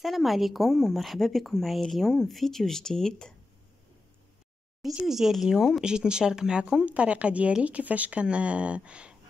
السلام عليكم ومرحبا بكم معايا اليوم في فيديو جديد. فيديو ديال اليوم جيت نشارك معكم الطريقة ديالي كيفاش كان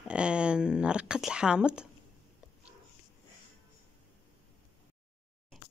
آه، نرقد الحامض.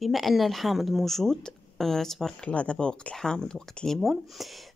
بما أن الحامض موجود آه، تبارك الله دابا وقت الحامض وقت الليمون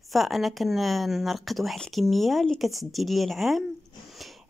فأنا كنرقد واحد الكمية اللي كتسدي ليا العام.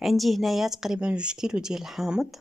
عندي هنايا تقريبا جوج كيلو ديال الحامض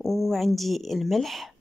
وعندي الملح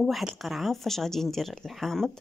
وواحد القرعة فاش غادي ندير الحامض.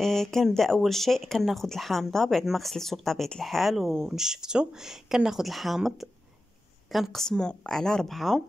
آه كنبدأ أول شيء كناخذ الحامضة بعد ما غسلته بطبيعة الحال ونشفته كناخذ الحامض كنقسمو على ربعة.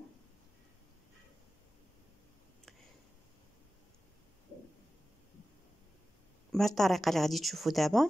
بهذه الطريقة اللي غادي تشوفوا دابا.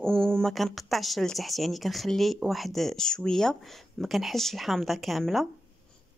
وما كنقطعش لتحت يعني كنخلي واحد شوية ما كنحلش الحامضة كاملة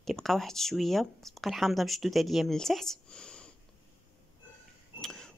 كيبقى واحد شوية تبقى الحامضة مشدودة ليا من التحت.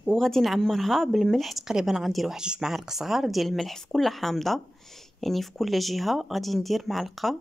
وغادي نعمرها بالملح تقريبا غندير واحد جوج معالق صغار ديال الملح في كل حامضة يعني في كل جهة غادي ندير معلقة.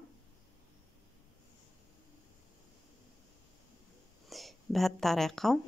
بهذه الطريقة.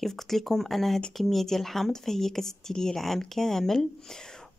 كيف قلت لكم أنا هاد الكمية ديال الحامض فهي كتدي لي العام كامل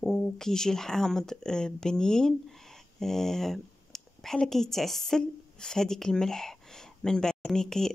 وكيجي الحامض آه، بنين آه، بحال كيتعسل في هذيك الملح. من بعد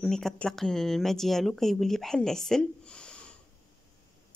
مي كطلق الماء ديالو كيولي بحال العسل.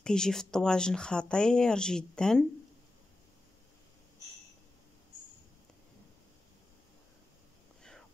كيجي في الطواجن خطير جدا.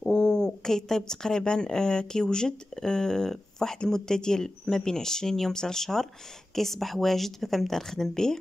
وكيطيب تقريبا آه كيوجد آه في واحد المدة ديال ما بين عشرين يوم حتى لشهر كيصبح واجد كنبدا نخدم به.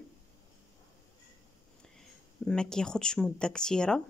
ما كياخدش مدة كثيرة.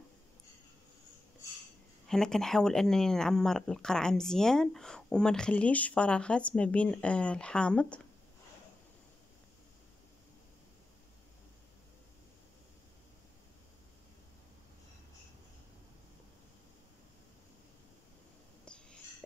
هنا كنحاول أنني نعمر القرعة مزيان وما نخليش فراغات ما بين آه الحامض.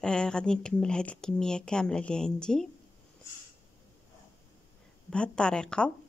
آه غادي نكمل هاد الكمية كاملة اللي عندي. بهاد الطريقة.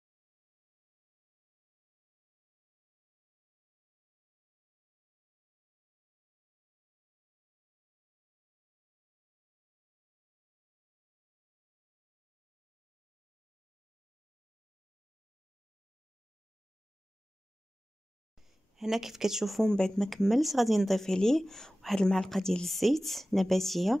هنا كيف كتشوفوا من بعد ما كملت غادي نضيف عليه واحد المعلقة ديال الزيت نباتية.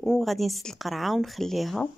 وغادي نسد القرعة ونخليها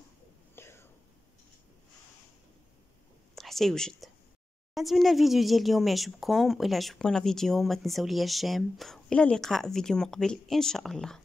حتى يوجد. نتمنى الفيديو ديال اليوم يعجبكم والى عجبكم الفيديو ما تنساو ليا الجيم وإلى اللقاء فيديو مقبل إن شاء الله.